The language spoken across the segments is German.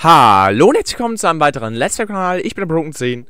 Hallo und herzlich willkommen zu einem weiteren Let's Play-Kanal. Ich bin der Broken 10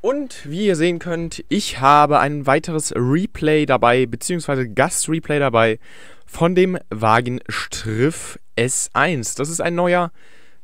und wie ihr sehen könnt, ich habe ein weiteres Replay dabei, beziehungsweise Gast-Replay dabei von dem Wagen Striff S1. Das ist ein neuer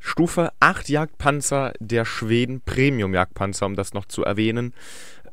Stufe 8 Jagdpanzer der Schweden Premium Jagdpanzer, um das noch zu erwähnen.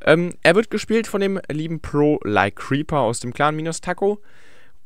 Ähm, er wird gespielt von dem lieben Pro Like Creeper aus dem Clan Minus Taco.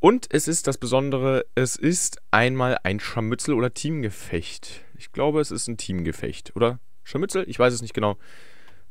Und es ist das Besondere, es ist einmal ein Scharmützel- oder Teamgefecht. Ich glaube, es ist ein Teamgefecht, oder? Scharmützel? Ich weiß es nicht genau.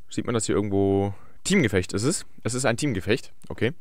Sieht man das hier irgendwo? Teamgefecht ist es. Es ist ein Teamgefecht, okay.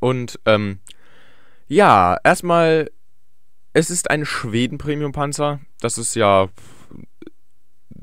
Und, ähm, ja, erstmal, es ist ein Schweden-Premium-Panzer. Das ist ja,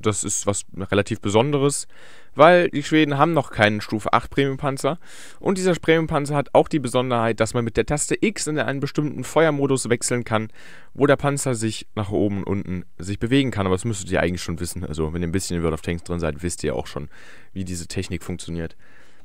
das ist was relativ Besonderes weil die Schweden haben noch keinen Stufe 8 Premium-Panzer. Und dieser Premium-Panzer hat auch die Besonderheit, dass man mit der Taste X in einen bestimmten Feuermodus wechseln kann, wo der Panzer sich nach oben und unten sich bewegen kann. Aber das müsstet ihr eigentlich schon wissen. Also wenn ihr ein bisschen in World of Tanks drin seid, wisst ihr auch schon, wie diese Technik funktioniert.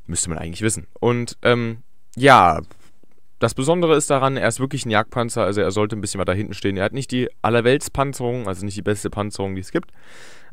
Müsste man eigentlich wissen. Und ähm, ja, das Besondere ist daran, er ist wirklich ein Jagdpanzer, also er sollte ein bisschen weiter hinten stehen. Er hat nicht die Allerweltspanzerung, also nicht die beste Panzerung, die es gibt,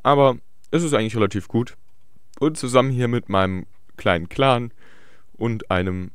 aber es ist eigentlich relativ gut. Und zusammen hier mit meinem kleinen Clan und einem,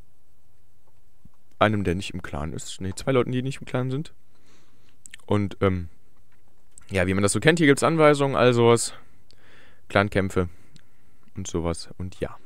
einem, der nicht im Clan ist. Ne, zwei Leuten, die nicht im Clan sind. Und, ähm, ja, wie man das so kennt, hier gibt es Anweisungen, all sowas. Clankämpfe und sowas. Und ja.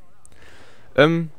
Ähm,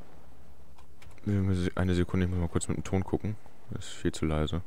eine Sekunde, ich muss mal kurz mit dem Ton gucken. Das ist viel zu leise.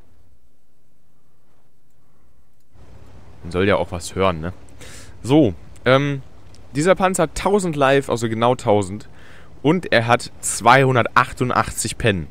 Man soll ja auch was hören, ne? So, ähm, dieser Panzer hat 1000 Live, also genau 1000. Und er hat 288 Pen.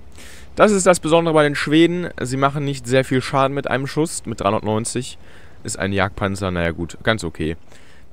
Das ist das Besondere bei den Schweden. Sie machen nicht sehr viel Schaden mit einem Schuss. Mit 390 ist ein Jagdpanzer, naja gut, ganz okay.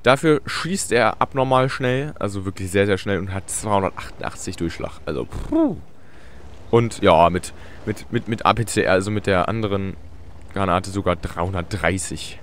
Dafür schießt er abnormal schnell, also wirklich sehr, sehr schnell und hat 288 Durchschlag. Also, puh. Und ja, mit, mit, mit, mit APCR, also mit der anderen Granate sogar 330.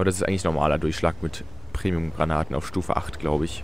Aber das ist eigentlich normaler Durchschlag mit Premium-Granaten auf Stufe 8, glaube ich.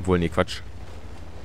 Obwohl, nee, Quatsch.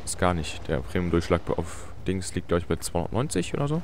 Ist gar nicht. Der Premium-Durchschlag auf Dings liegt, glaube ich, bei 290 oder so.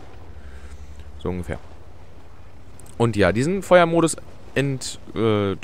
So ungefähr. Und ja, diesen Feuermodus ent, äh, äh,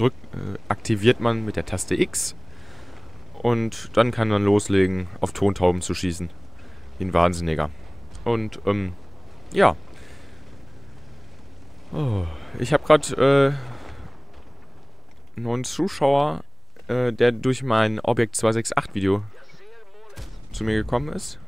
aktiviert man mit der Taste X. Und dann kann man loslegen, auf Tontauben zu schießen. Wie ein Wahnsinniger. Und, ähm, ja. Oh, ich habe gerade äh, neuen Zuschauer äh, der durch mein Objekt 268 Video zu mir gekommen ist.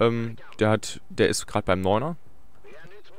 Ähm, der hat, der ist gerade beim 9er.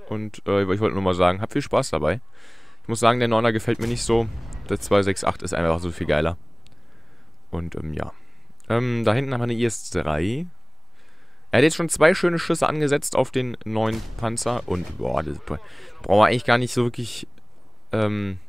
Und äh, ich wollte nur mal sagen, hab viel Spaß dabei. Ich muss sagen, der 9er gefällt mir nicht so. Der 268 ist einfach so viel geiler. Und ähm, ja. Ähm, da hinten haben wir eine IS-3. Er hat jetzt schon zwei schöne Schüsse angesetzt auf den neuen Panzer. Und boah, das brauchen wir eigentlich gar nicht so wirklich ähm,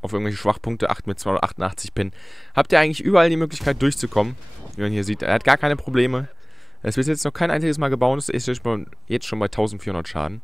auf irgendwelche Schwachpunkte achten mit 288 Pin, habt ihr eigentlich überall die Möglichkeit durchzukommen. Wie man hier sieht, er hat gar keine Probleme. Es wird jetzt noch kein einziges Mal gebaut, ist jetzt schon bei 1400 Schaden.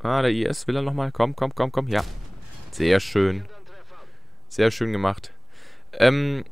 Ah, der IS will er nochmal. Komm, komm, komm, komm. Ja. Sehr schön. Sehr schön gemacht. Ähm,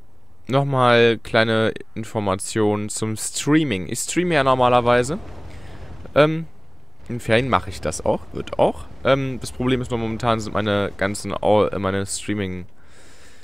nochmal kleine Informationen zum Streaming. Ich streame ja normalerweise. Ähm, in Ferien mache ich das auch, wird auch. Ähm, das Problem ist nur momentan sind meine ganzen, äh, meine Streaming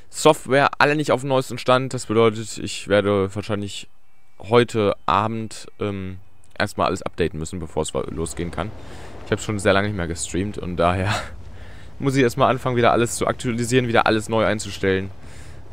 Software alle nicht auf dem neuesten Stand. Das bedeutet, ich werde wahrscheinlich heute Abend ähm, erstmal alles updaten müssen, bevor es losgehen kann. Ich habe schon sehr lange nicht mehr gestreamt und daher muss ich erstmal anfangen, wieder alles zu aktualisieren, wieder alles neu einzustellen.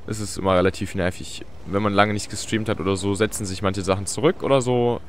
Es ist immer relativ nervig. Wenn man lange nicht gestreamt hat oder so, setzen sich manche Sachen zurück oder so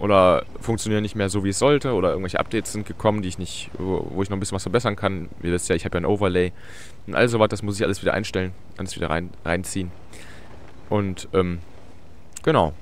oder funktionieren nicht mehr so, wie es sollte oder irgendwelche Updates sind gekommen, die ich nicht, wo, ich noch ein bisschen was verbessern kann. Wie das ja, ich habe ja ein Overlay und all sowas, das muss ich alles wieder einstellen, alles wieder rein, reinziehen. Und, ähm, genau.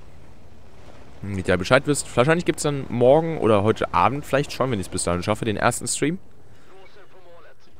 Damit ihr Bescheid wisst. Wahrscheinlich gibt es dann morgen oder heute Abend vielleicht schon, wenn ich es bis dahin schaffe, den ersten Stream.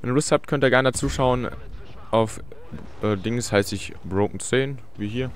Wenn ihr Lust habt, könnt ihr gerne zuschauen. Auf äh, Dings heißt ich Broken 10, wie hier.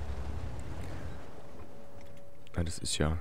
Ja, das ist ja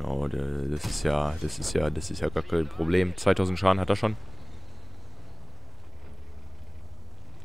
Genau, das ist ja, das ist ja, das ist ja gar kein Problem. 2000 Schaden hat er schon.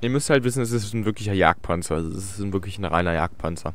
Ihr müsst halt wissen, es ist ein wirklicher Jagdpanzer. Also es ist ein wirklich ein reiner Jagdpanzer.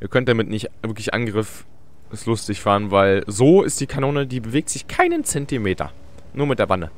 Ihr könnt damit nicht wirklich Angriff ist lustig fahren, weil so ist die Kanone, die bewegt sich keinen Zentimeter. Nur mit der Wanne.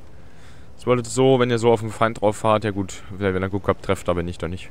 Das bedeutet so, wenn ihr so auf den Feind drauf fahrt, ja gut, wenn ihr Glück habt, trefft, aber nicht, dann nicht.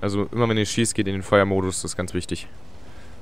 Also immer wenn ihr schießt, geht in den Feuermodus, das ist ganz wichtig.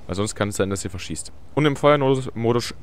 Weil sonst kann es sein, dass ihr verschießt. Und im Feuermodus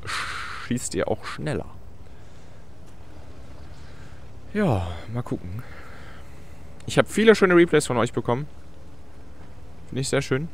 schießt ihr auch schneller. Ja, mal gucken. Ich habe viele schöne Replays von euch bekommen. Finde ich sehr schön.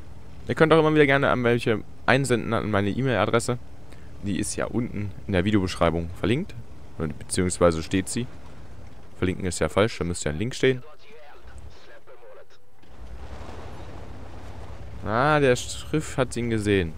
Ihr könnt auch immer wieder gerne an welche einsenden an meine E-Mail-Adresse. Die ist ja unten in der Videobeschreibung verlinkt. Beziehungsweise steht sie. Verlinken ist ja falsch, da müsste ja ein Link stehen. Ah, der Schrift hat ihn gesehen.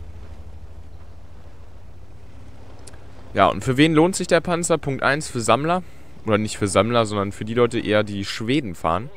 Ja, und für wen lohnt sich der Panzer? Punkt 1 für Sammler. Oder nicht für Sammler, sondern für die Leute eher, die Schweden fahren.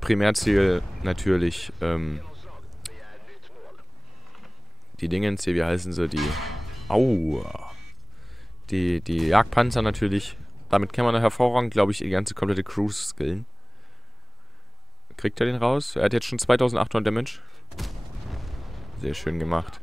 Primärziel natürlich, ähm, die Dingens hier, wie heißen sie? Die, au, die, die Jagdpanzer natürlich. Damit kann man hervorragend, glaube ich, die ganze komplette Cruise skillen. Kriegt er den raus? Er hat jetzt schon 2800 Damage. Sehr schön gemacht.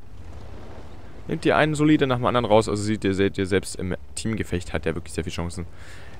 Nimmt ihr einen solide nach dem anderen raus. Also seht ihr, seht ihr selbst im Teamgefecht hat er wirklich sehr viele Chancen.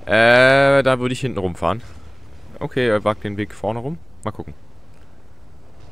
Äh, da würde ich hinten rumfahren. Okay, er wagt den Weg vorne rum. Mal gucken.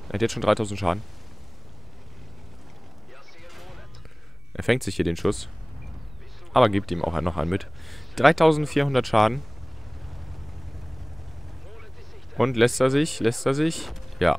Er hat jetzt schon 3000 Schaden. Er fängt sich hier den Schuss. Aber gibt ihm auch noch einen mit. 3400 Schaden. Und lässt er sich? Lässt er sich? Ja.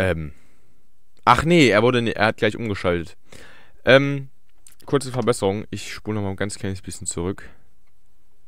Ähm. Ach nee, er wurde, er hat gleich umgeschaltet. Ähm, kurze Verbesserung. Ich spule nochmal ein ganz kleines bisschen zurück.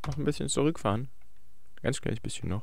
Noch ein bisschen zurückfahren. Ganz kleines bisschen noch.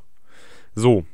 So.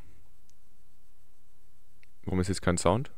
Warum ist jetzt kein Sound?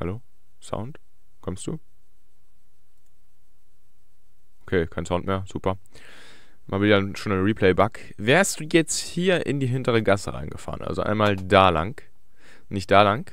Hallo? Sound? Kommst du? Okay, kein Sound mehr. Super. Mal wieder schon ein Replay-Bug. Wärst du jetzt hier in die hintere Gasse reingefahren, also einmal da lang, nicht da lang,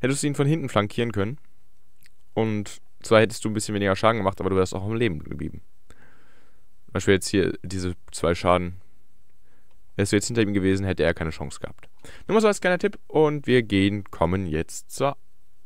hättest du ihn von hinten flankieren können. Und zwar hättest du ein bisschen weniger Schaden gemacht, aber du wärst auch am Leben geblieben. Beispiel jetzt hier diese zwei Schaden. Wärst du jetzt hinter ihm gewesen, hätte er keine Chance gehabt. Nur mal so als kleiner Tipp und wir gehen, kommen jetzt zur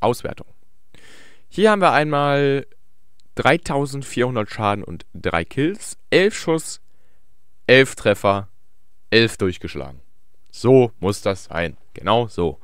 Auswertung. Hier haben wir einmal 3400 Schaden und 3 Kills, 11 Schuss, 11 Treffer, 11 durchgeschlagen. So muss das sein. Genau so.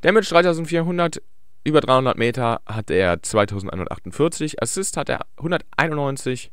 Damage 3400, über 300 Meter hat er 2148, Assist hat er 191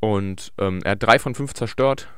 und ähm, er hat 3 von 5 zerstört.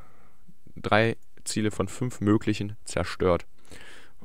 3 Ziele von 5 möglichen zerstört.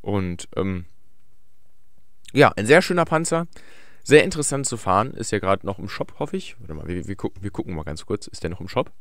Und ähm, ja, ein sehr schöner Panzer. Sehr interessant zu fahren. Ist ja gerade noch im Shop, hoffe ich. Warte mal, wir, wir, gucken, wir gucken mal ganz kurz. Ist der noch im Shop?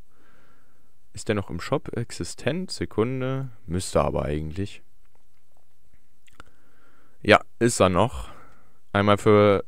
Ist der noch im Shop existent? Sekunde. Müsste aber eigentlich. Ja, ist er noch. Einmal für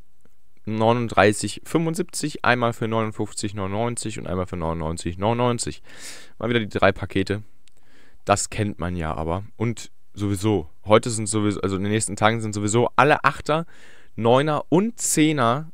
39,75, einmal für 59,99 und einmal für 99,99. Mal wieder die drei Pakete. Das kennt man ja aber. Und sowieso, heute sind sowieso, also in den nächsten Tagen sind sowieso alle Achter 9er und 10er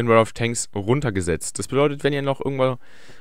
in World of Tanks runtergesetzt. Das bedeutet, wenn ihr noch irgendwo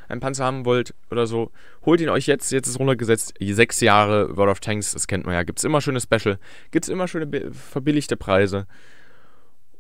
einen Panzer haben wollt oder so, holt ihn euch jetzt. Jetzt ist runtergesetzt. Sechs Jahre World of Tanks, das kennt man ja. Gibt es immer schöne Special. Gibt es immer schöne verbilligte Preise.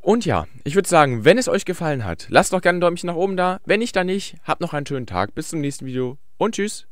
Und ja, ich würde sagen, wenn es euch gefallen hat, lasst doch gerne ein Däumchen nach oben da. Wenn nicht, dann nicht. Habt noch einen schönen Tag. Bis zum nächsten Video und tschüss.